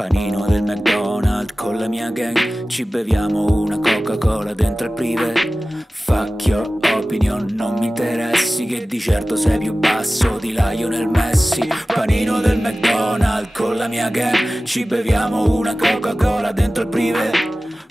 Panino del McDonald's con la mia gang. Ci beviamo una Coca-Cola dentro il privé. Fuck your opinion, non mi interessi Che di certo sei più basso di Lionel Messi. Panino del McDonald's con la mia gang. Ci beviamo una Coca-Cola dentro il privé.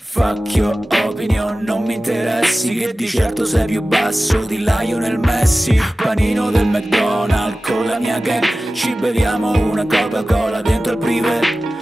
Fuck your opinion, non mi interessi Che di certo sei più basso di Lionel Messi. Panino del McDonald's con la mia gang. Ci beviamo una Coca-Cola dentro il privé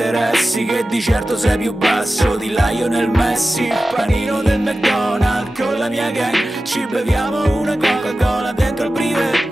interessi Che di certo sei più basso di Lionel Messi. Panino del McDonald's con la mia gang Ci beviamo una Coca-Cola dentro il privé.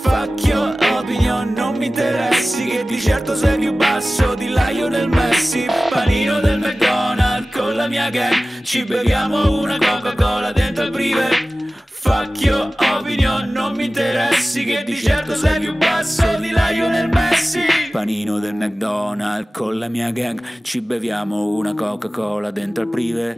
Fuck your opinion, non mi interessi Che di certo sei più basso di Lionel Messi. Panino del McDonald's con la mia gang Ci beviamo una Coca-Cola dentro il privé. Fuck your opinion, non mi interessi Che di certo sei più basso di Lionel Messi Panino del McDonald's con la mia gang Ci beviamo una Coca-Cola dentro al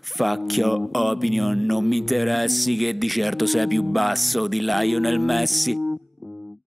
Fuck your opinion, non mi interessi Che di certo sei più basso di Lionel Messi